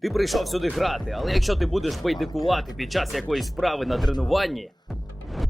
Ти прийшов сюди грати, але якщо ти будеш байдикувати під час якоїсь вправи на тренуванні,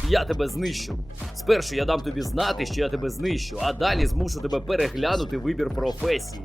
я тебе знищу. Спершу я дам тобі знати, що я тебе знищу, а далі змушу тебе переглянути вибір професії.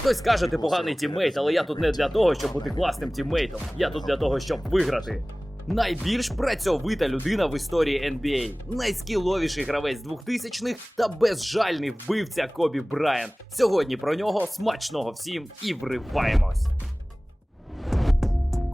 Хтось каже, ти поганий тіммейт, але я тут не для того, щоб бути класним тіммейтом. Я тут для того, щоб виграти. Найбільш працьовита людина в історії NBA, найскіловіший гравець 2000-х та безжальний вбивця Кобі Брайант. Сьогодні про нього смачного всім і вриваємось.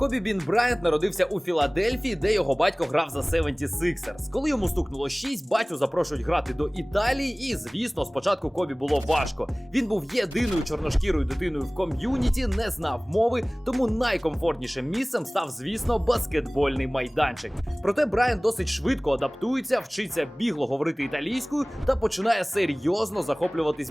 Кобі Бін Брайант народився у Філадельфії, де його батько грав за 76ers. Коли йому стукнуло 6, батю запрошують грати до Італії, і звісно, спочатку Кобі було важко. Він був єдиною чорношкірою дитиною в ком'юніті, не знав мови, тому найкомфортнішим місцем став, звісно, баскетбольний майданчик. Проте Брайант досить швидко адаптується, вчиться бігло говорити італійською та починає серйозно захоплюватись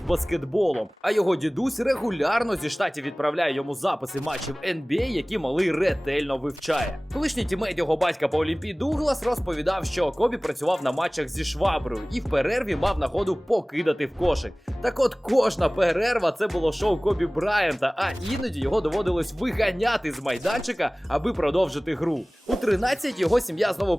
баскетболом. А його дідусь регулярно зі штатів відправляє йому записи матчів NBA, які малий ретельно вивчає. Колишній тімейт його батька по Олімпії Дуглас розповідав, що Кобі працював на матчах зі шваброю і в перерві мав нагоду покидати в кошик. Так от кожна перерва це було шоу Кобі Брайанта, а іноді його доводилось виганяти з майданчика, аби продовжити гру. У 13 його сім'я знову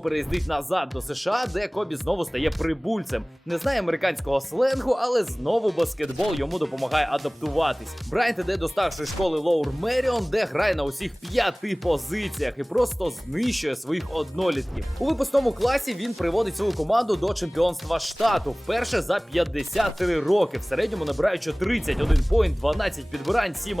переїздить назад до США, де Кобі знову стає прибульцем. Не знає американського сленгу, але знову баскетбол йому допомагає адаптуватись. Брайант іде до старшої школи Лоур Меріон, де грає на усіх п'яти позиціях і просто знищує своїх однолітків. У випускному класі він приводить свою команду до чемпіонства штату вперше за 53 роки, в середньому набираючи 31 поінт, 12 підбирань, 7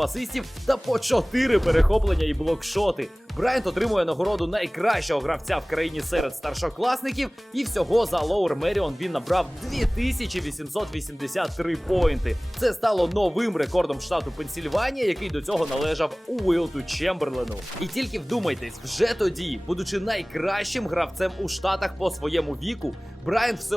асистів та по 4 перехоплення і блокшоти. Брайант отримує нагороду найкращого гравця в країні серед старшокласників, і всього за Лоур Меріон він набрав 2883 поінти. Це стало новим рекордом штату Пенсільванія, який до цього належав Уилту Чемберлену. І тільки вдумайтесь, вже тоді, будучи найкращим гравцем у штатах по своєму віку, Брайант все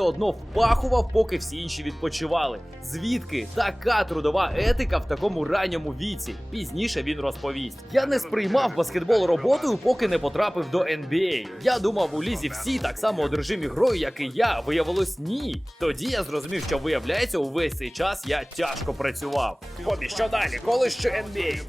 одно впахував, поки всі інші відпочивали. Звідки така трудова етика в такому ранньому віці? Пізніше він розповість. Я не сприймав баскетбол роботою, поки не потрапив до NBA. Я думав, у лізі всі так само одержимі грою, як і я. Виявилось, ні. Тоді я зрозумів, що виявляється, увесь цей час я тяжко працював. Хобі, що далі? Коли ще NBA?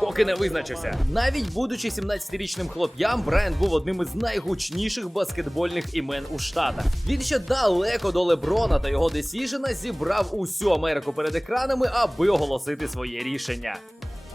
Поки не визначився. Навіть будучи 17-річним хлоп'ям, Брайан був одним із найгучніших баскетбольних імен у штатах. Він ще далеко до Леброна та його Десіжена зібрав усю Америку перед екранами, аби оголосити своє рішення.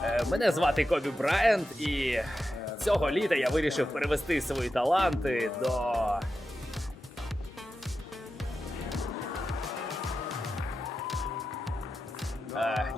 Е, мене звати Кобі Брайант, і е, цього літа я вирішив перевести свої таланти до.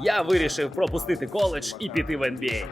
Я вирішив пропустити коледж і піти в NBA.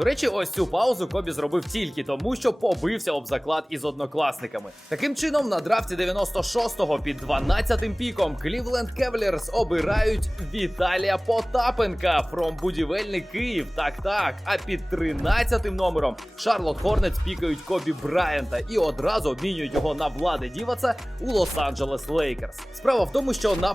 До речі, ось цю паузу Кобі зробив тільки тому, що побився об заклад із однокласниками. Таким чином, на драфті 96-го під 12-тим піком Cleveland Cavaliers обирають Віталія Потапенка фром будівельний Київ. Так так. А під 13-тим номером Шарлот Хорнетс пікають Кобі Брайанта і одразу обмінюють його на влади Діваца у Лос-Анджелес Лейкерс. Справа в тому, що на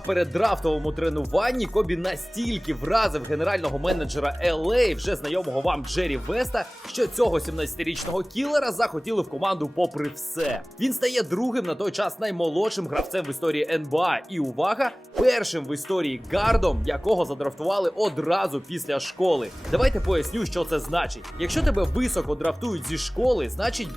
переддрафтовому тренуванні Кобі настільки вразив генерального менеджера LA, вже знайомого вам Джері Веста, що цього 17-річного кілера захотіли в команду попри все. Він стає другим на той час наймолодшим гравцем в історії НБА. І увага, першим в історії гардом, якого задрафтували одразу після школи. Давайте поясню, що це значить. Якщо тебе високо драфтують зі школи, значить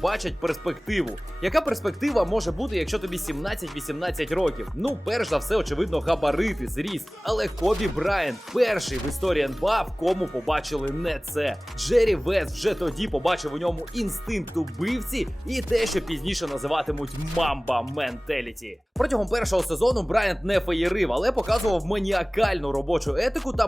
бачать перспективу. Яка перспектива може бути, якщо тобі 17-18 років? Ну, перш за все, очевидно, габарити, зріст. Але Кобі Брайант перший в історії НБА, в кому побачили не це. Джері Вест вже тоді побачив у ньому інстинкт убивці і те, що пізніше називатимуть мамба ментеліті. Протягом першого сезону Брайант не феєрив, але показував маніакальну робочу етику та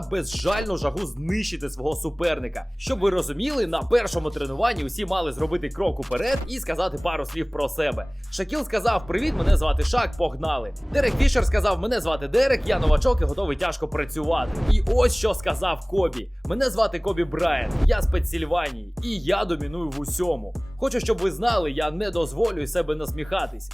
безжальну жагу знищити свого суперника. Щоб ви розуміли, на першому тренуванні усі мали зробити крок уперед і сказати пару слів про себе. Шакіл сказав: Привіт, мене звати Шак, погнали. Дерек Фішер сказав: Мене звати Дерек, я новачок і готовий тяжко працювати. І ось що сказав Кобі: Мене звати Кобі Брайант, я з Пенсільванії, і я доміную в усьому. Хочу, щоб ви знали, я не дозволю себе насміхатись.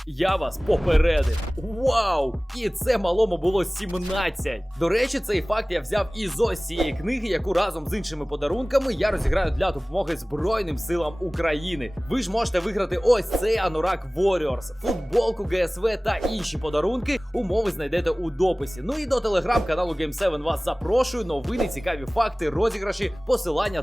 Я вас попередив. Вау! І це малому було 17. До речі, цей факт я взяв із ось цієї книги, яку разом з іншими подарунками я розіграю для допомоги Збройним силам України. Ви ж можете виграти ось цей анурак Warriors, футболку ГСВ та інші подарунки. Умови знайдете у дописі. Ну і до телеграм-каналу Game7 вас запрошую. Новини, цікаві факти, розіграші. Посилання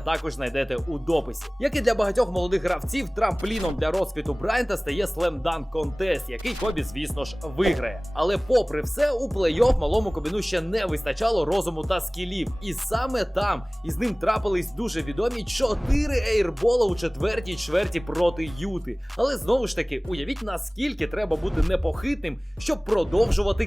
також знайдете у дописі. Як і для багатьох молодих гравців, трампліном для розквіту Брайанта стає Dunk Contest, який Кобі, звісно ж, виграє. Але попри все, у плей-офф малому Кобіну ще не вистачало розуму та скілів. І саме там із ним трапились дуже відомі 4 ейрбола у четвертій чверті проти Юти. Але знову ж таки, уявіть наскільки треба бути непохитним, щоб продовжувати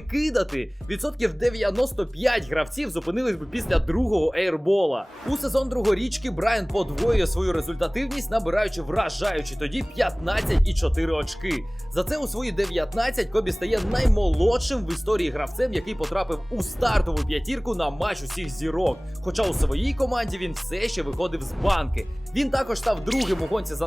кидати. Відсотків 95 гравців зупинились би після другого ейрбола. У сезон другорічки Брайан подвоює свою результативність, набираючи вражаючи тоді 15,4 очки. За це у свої 19 Кобі стає наймолодшим в історії гравцем, який потрапив у стартову п'ятірку на матч усіх зірок. Хоча у своїй команді він все ще виходив з банки. Він також став другим у гонці за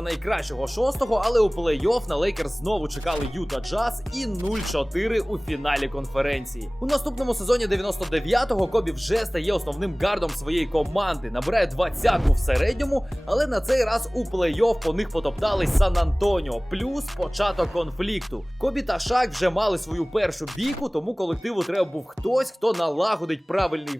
найкращого шостого, але у плей-офф на Лейкерс знову чекали Юта Джаз і 0-4 у фіналі конференції. У наступному сезоні 99-го Кобі вже стає основним гардом своєї команди, набирає двадцятку в середньому, але на цей раз у плей-офф по них потоптались Сан Антоніо, плюс початок конфлікту. Кобі та Шак вже мали свою першу бійку, тому колективу треба був хтось, хто налагодить правильний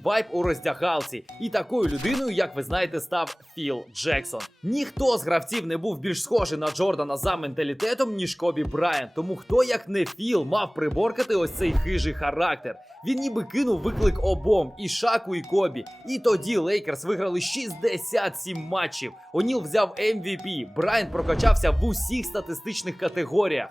вайб у роздягалці. І такою людиною, як ви знаєте, став Філ Джексон. Ніхто з гравців не був більш схожий на Джордана за менталітетом, ніж Кобі Брайант. Тому хто, як не Філ, мав приборкати ось цей хижий характер. Він ніби кинув виклик обом і Шаку, і Кобі. І тоді Лейкерс виграли 67 матчів. Оніл взяв MVP. Брайан прокачався в усіх статистичних категоріях.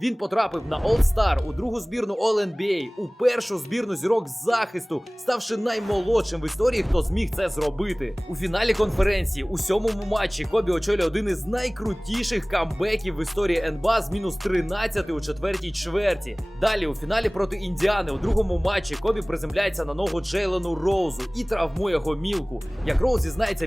Він потрапив на All-Star, у другу збірну All-NBA, у першу збірну зірок захисту, ставши наймолодшим в історії, хто зміг це зробити. У фіналі конференції у сьомому матчі Кобі очолює один із найкрутіших камбеків в історії НБА з мінус 13 у четвертій чверті. Далі у фіналі проти Індіани у другому матчі Кобі приземляється на ногу Джейлену Роузу і травмує гомілку. Як Роуз зізнається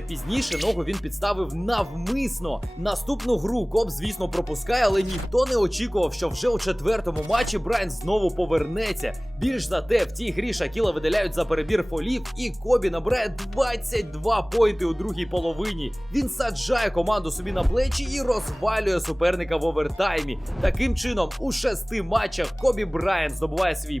пізніше, ногу він підставив навмисно. Наступну гру Коб, звісно, пропускає, але ніхто не очікував, що вже у четвертому матчі Брайан знову повернеться. Більш за те, в цій грі Шакіла видаляють за перебір фолів, і Кобі набирає 22 пойнти у другій половині. Він саджає команду собі на плечі і розвалює суперника в овертаймі. Таким чином, у шести матчах Кобі Брайан здобуває свій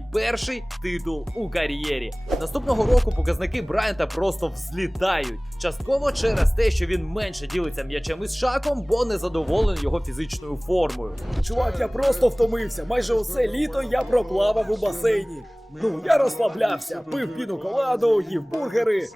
перший титул у кар'єрі. Наступного року показники Брайанта просто взлітають. Частково через те, що він менше ділиться м'ячем із шаком, бо не задоволений його фізичною формою. Чувак, я просто втомився. Майже усе літо я проплавав у басейні. Ну, я розслаблявся, пив піну коладу, їв бургери.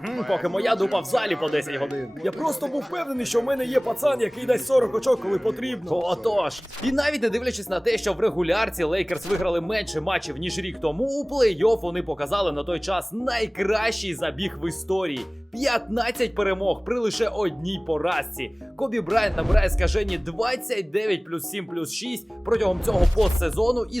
Поки моя дупа в залі по 10 годин. Я просто був впевнений, що в мене є пацан, який дасть 40 очок, коли потрібно. Отож, і навіть не дивлячись на те, що в регулярці Лейкерс виграли менше матчів ніж рік тому, у плей-офф вони показали на той час найкращий забіг в історії. 15 перемог при лише одній поразці. Кобі Брайант набирає скажені 29 плюс 7 плюс 6 протягом цього постсезону і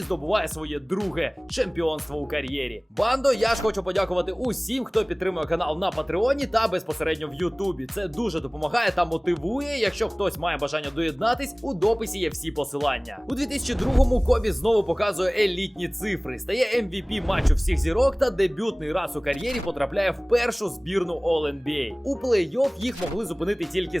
здобуває своє друге чемпіонство у кар'єрі. Бандо, я ж хочу подякувати усім, хто підтримує канал на Патреоні та безпосередньо в Ютубі. Це дуже допомагає та мотивує. Якщо хтось має бажання доєднатись, у дописі є всі посилання. У 2002-му Кобі знову показує елітні цифри, стає MVP матчу всіх зірок та дебютний раз у кар'єрі потрапляє в першу збірну All-NBA. У плей-офф їх могли зупинити тільки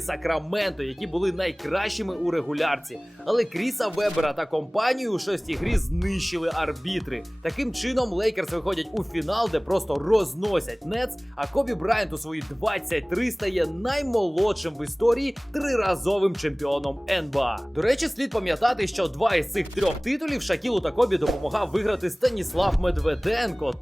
Сакраменто, які були найкращими у регулярці. Але Кріса Вебера та компанію у шостій грі знищили арбітри. Таким чином Лейкерс виходять у фінал, де просто розносять Нетс, а Кобі Брайант у свої 23 стає наймолодшим в історії триразовим чемпіоном НБА. До речі, слід пам'ятати, що два із цих трьох титулів Шакілу та Кобі допомагав виграти Станіслав Медведенко.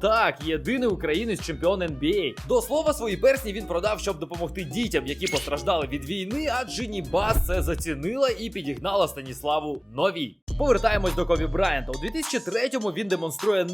Так, єдиний українець чемпіон NBA. До слова, свої персні він продав, щоб допомогти дітям, які постраждали від війни, а Джині Бас це зацінила і підігнала Станіславу нові. Повертаємось до Кобі Брайанта. У 2003-му він демонструє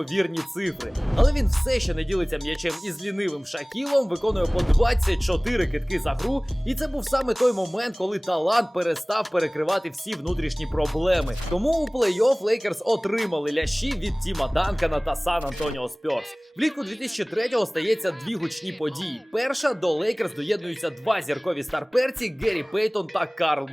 неймовірні цифри, але він все ще не ділиться м'ячем із лінивим Шакілом, виконує по 24 китки за гру. І це був саме той момент, коли талант перестав перекривати всі внутрішні проблеми. Тому у плей-офф Лейкерс отримали лящі від Тіма Данкана та Сан Антоніо Спьорс. Влітку 2003-го стається дві гучні події. Перша до Лейкерс доєднуються два зіркові старперці Геррі Пейтон та Карл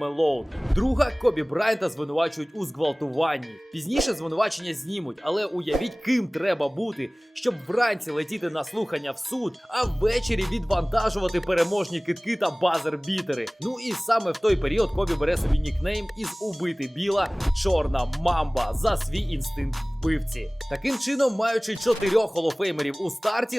Мелоун. Друга Кобі Брайанта звинувачують у зґвалтуванні. Пізніше звинувачення знімуть, але уявіть, ким треба бути, щоб вранці летіти на слухання в суд, а ввечері відвантажувати переможні китки та базер-бітери. Ну і саме в той період Кобі бере собі нікнейм із убити біла Чорна Мамба за свій інстинкт вбивці. Таким чином, маючи чотирьох холофеймерів у старті,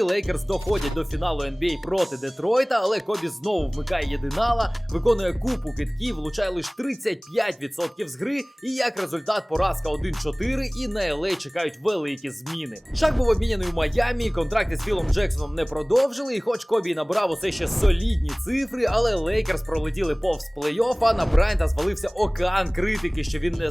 Лейкерс доходять до фіналу NBA проти Детройта, але Кобі знову вмикає єдинала, виконує купу китків, влучає лише 35% з гри, і як результат поразка 1-4, і на LA чекають великі зміни. Шак був обміняний у Майамі, контракти з Філом Джексоном не продовжили, і хоч Кобі набрав усе ще солідні цифри, але Лейкерс пролетіли повз плей-офф, а на Брайанта звалився океан критики, що він не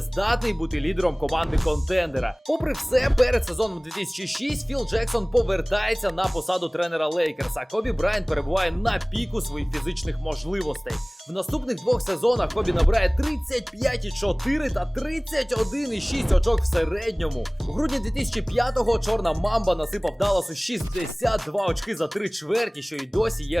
здатний бути лідером команди контендера. Попри все, перед сезоном 2006 Філ Джексон повертається на посаду тренера Лейкерс, а Кобі Брайант перебуває на піку своїх фізичних можливостей. В наступних двох сезонах Кобі набирає 35,4 та 31,6 очок в середньому. У грудні 2005-го чорна мамба насипав Далласу 62 очки за три чверті, що й досі є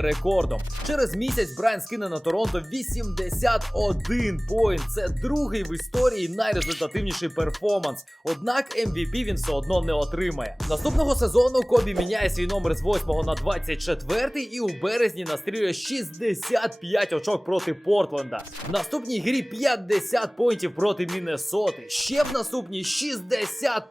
рекордом. Через місяць Брайан скине на Торонто 81 поінт. Це другий в історії найрезультативніший перформанс. Однак MVP він все одно не отримає. Наступного сезону Кобі міняє свій номер з 8 на 24 і у березні настрілює 65 очок проти Портленда. В наступній грі 50 поінтів проти Міннесоти. Ще в наступній 60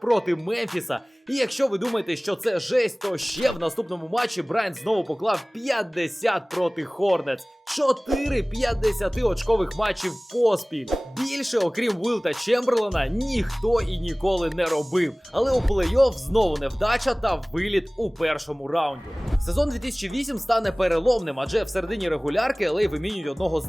проти Мемфіса. І якщо ви думаєте, що це жесть, то ще в наступному матчі Брайан знову поклав 50 проти Хорнетс. 4 50 очкових матчів поспіль. Більше, окрім Вилта Чемберлена, ніхто і ніколи не робив. Але у плей-офф знову невдача та виліт у першому раунді. Сезон 2008 стане переломним, адже в середині регулярки LA вимінюють одного з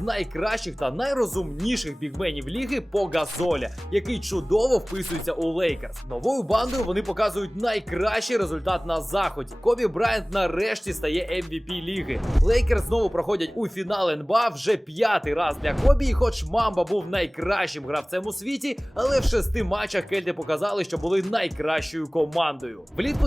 найкращих та найрозумніших бігменів ліги по Газоля, який чудово вписується у Лейкерс. Новою бандою вони показують найкращий результат на заході. Кобі Брайант нарешті стає MVP ліги. Лейкерс знову проходять у фінал НБА вже п'ятий раз для Кобі. І хоч Мамба був найкращим гравцем у світі, але в шести матчах Кельти показали, що були найкращою командою. Влітку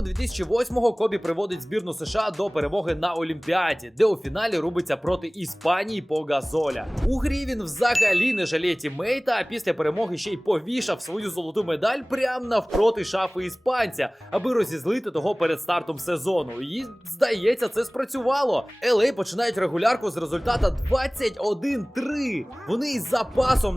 2008-го Кобі приводить збірну США до перемоги на Олімпіаді, де у фіналі рубиться проти Іспанії по Газоля. У грі він взагалі не жаліє тіммейта, а після перемоги ще й повішав свою золоту медаль прямо навпроти шафи іспанця, аби розізлити того перед стартом сезону. І здається, це спрацювало. LA починають регулярку з результата 21-3. Вони із запасом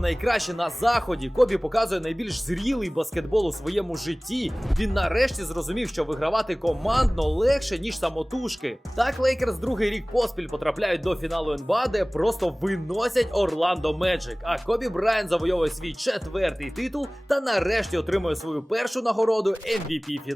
найкраще на заході. Кобі показує найбільш зрілий баскетбол у своєму житті. Він нарешті зрозумів, що вигравати командно легше, ніж самотужки. Так Лейкерс другий рік поспіль потрапляють до фіналу НБА, де просто виносять Орландо Меджик. А Кобі Брайан завойовує свій четвертий титул та нарешті отримує свою першу нагороду MVP фіналу.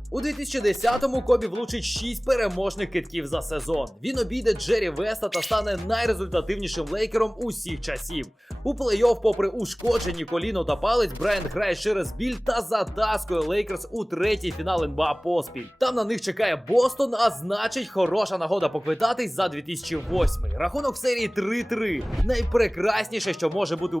У 2010-му Кобі влучить 6 переможних китків за сезон. Він обійде Джері Веста та стане найрезультативнішим лейкером усіх часів. У плей-офф, попри ушкоджені коліно та палець, Брайан грає через біль та затаскує Лейкерс у третій фінал НБА поспіль. Там на них чекає Бостон, а значить хороша нагода поквитатись за 2008. Рахунок серії 3-3. Найпрекрасніше, що може бути у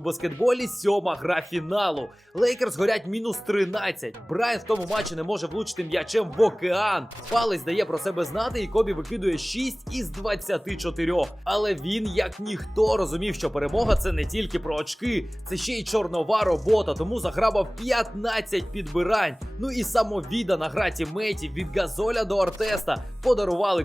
баскетболі, сьома гра фіналу. Лейкерс горять мінус 13. Брайан в тому матчі не може влучити м'ячем в океан. Палець дає про себе знати, і Кобі викидує 6 із 24. Але він, як ніхто, розумів, що перемога це не тільки про очки, це ще й чорнова робота, тому заграбав 15 підбирань. Ну і самовіддана гра тімейтів від Газоля до Ортеста подарували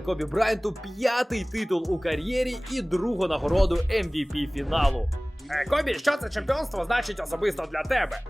Кобі Брайанту п'ятий титул у кар'єрі і другу нагороду MVP фіналу. Е, Кобі, що це чемпіонство значить особисто для тебе?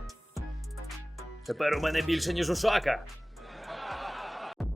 Тепер у мене більше, ніж у Шака.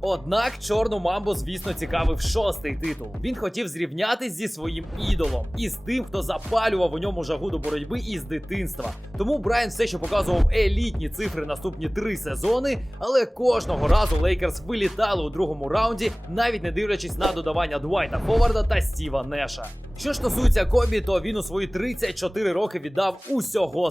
Однак чорну мамбо, звісно, цікавив шостий титул. Він хотів зрівнятись зі своїм ідолом і з тим, хто запалював у ньому жагу до боротьби із дитинства. Тому Брайан все ще показував елітні цифри наступні три сезони, але кожного разу Лейкерс вилітали у другому раунді, навіть не дивлячись на додавання Дуайта Ховарда та Стіва Неша. Що стосується Кобі, то він у свої 34 роки віддав усього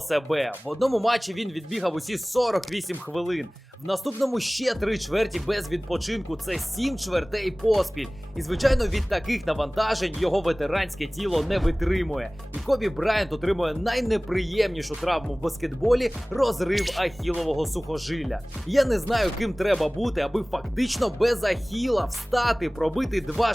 себе. В одному матчі він відбігав усі 48 хвилин. В наступному ще три чверті без відпочинку. Це сім чвертей поспіль. І звичайно, від таких навантажень його ветеранське тіло не витримує. І Кобі Брайант отримує найнеприємнішу травму в баскетболі розрив ахілового сухожилля. Я не знаю, ким треба бути, аби фактично без ахіла встати, пробити два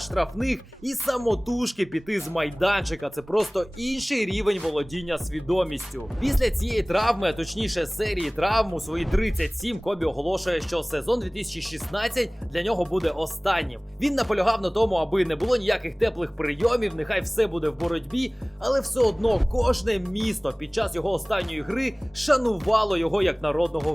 штрафних і самотужки піти з майданчика. Це просто інший рівень володіння свідомістю. Після цієї травми, а точніше серії травм у свої 37, Кобі оголошує, що сезон 2016 для нього буде останнім. Він наполягав на тому, аби не було ніяких теплих прийомів, нехай все буде в боротьбі, але все одно кожне місто під час його останньої гри шанувало його як народного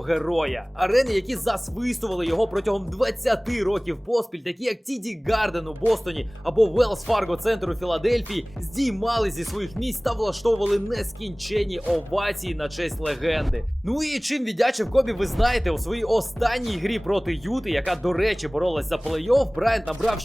героя. Арени, які засвистували його протягом 20 років поспіль, такі як Тіді Гарден у Бостоні або Велс Фарго центр у Філадельфії, здіймали зі своїх місць та влаштовували нескінченні овації на честь легенди. Ну і чим віддячив Кобі, ви знаєте, у своїй останній грі проти Юти, яка, до речі, боролась за плей-офф, Брайант набрав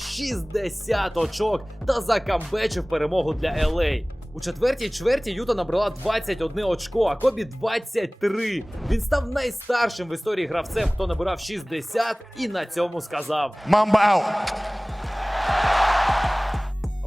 60 очок та закамбечив перемогу для LA. У четвертій чверті Юта набрала 21 очко, а Кобі 23. Він став найстаршим в історії гравцем, хто набирав 60, і на цьому сказав. Out.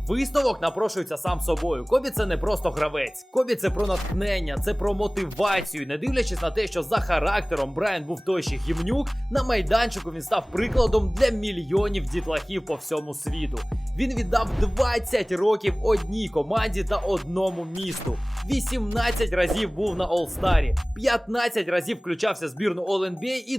Висновок напрошується сам собою. Кобі це не просто гравець. Кобі це про натхнення, це про мотивацію. Не дивлячись на те, що за характером Брайан був той ще гімнюк, на майданчику він став прикладом для мільйонів дітлахів по всьому світу. Він віддав 20 років одній команді та одному місту. 18 разів був на All-Старі, 15 разів включався в збірну All-NBA і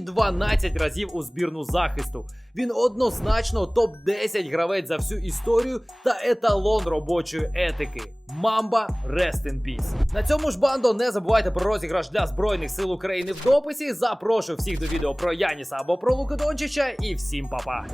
12 разів у збірну захисту. Він однозначно топ-10 гравець за всю історію та еталон робочої етики. Мамба Rest in Peace. На цьому ж бандо не забувайте про розіграш для Збройних сил України в дописі. Запрошую всіх до відео про Яніса або про Луку Дончича і всім па-па.